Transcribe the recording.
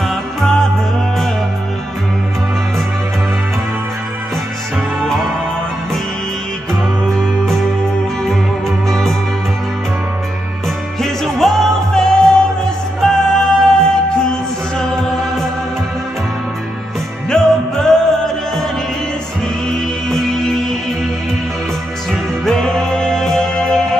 not cry.